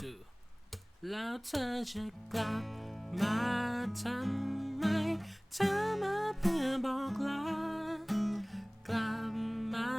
two แล้วเธอจะกลับมาทำไมเธอมาเพื่อบอกลากลับมา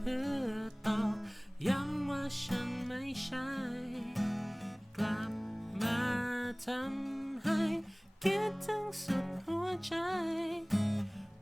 เพื่อตอกย้ำว่าฉันไม่ใช่ กลับมาทำให้คิดถึงสุดหัวใจ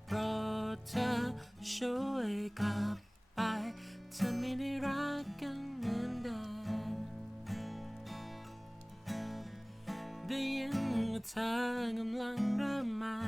โปรดเธอช่วยกลับไปเธอไม่ได้รัก ได้ยินว่าเธอกำลังเริ่มใหม่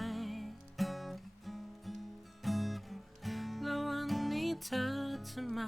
แล้ววันนี้เธอทำไม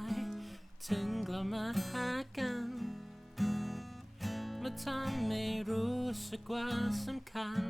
ถึงกลับมาหากัน มาทำให้รู้สึกว่าสำคัญ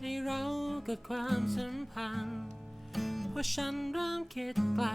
ให้เราเกิดความสัมพันธ์เพราะฉันเริ่มคิดไกล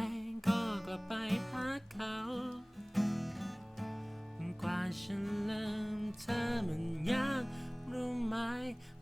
ก็กลับไปหาเขา กว่าฉันลืมเธอมัน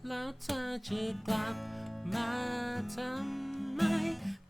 แล้วเธอจะกลับมาทำไม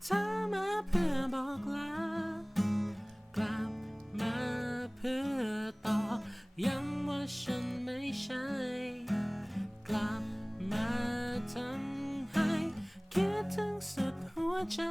เธอมาเพื่อบอกลากลับมาเพื่อต่อย้ำว่าฉันไม่ใช่ กลับมาทำให้คิดถึงสุดหัวใจ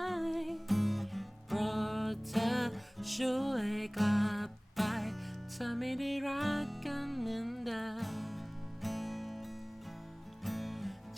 โปรดเธอช่วยกลับไปเธอไม่ได้รักกันเหมือนเดิม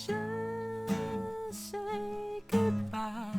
Just say goodbye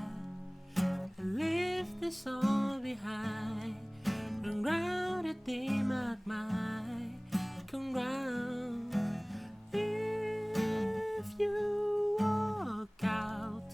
and leave this all behind เรื่องราวดีๆมากมายของเรา If you walk out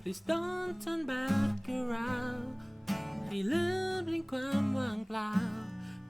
please don't turn back around ให้ลืมเรื่องความว่างเปล่า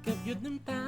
กับหยุดน้ำตา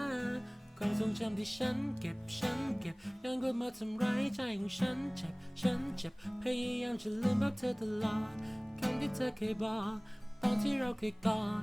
ความทรงจำที่ฉันเก็บฉันเก็บย้อนกลับมาทำร้ายใจของฉันเจ็บฉันเจ็บพยายามจะลืมบอกเธอตลอดคำที่เธอเคยบอกตอนที่เราเคยกอด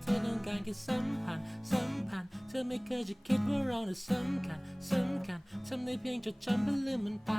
เธอต้องการแค่สัมพันธ์สัมพันธ์เธอไม่เคยจะคิดว่าเราน่ะสำคัญสำคัญทำได้เพียงจดจำเพื่อลืมมันไป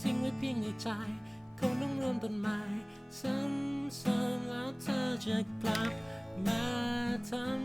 ทิ้งไว้เพียงในใจคงต้องริ่มต้นใหม่ซ้ำๆแล้วเธอจะกลับมาทำ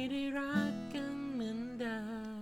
ไม่ได้รักกันเหมือนเดิม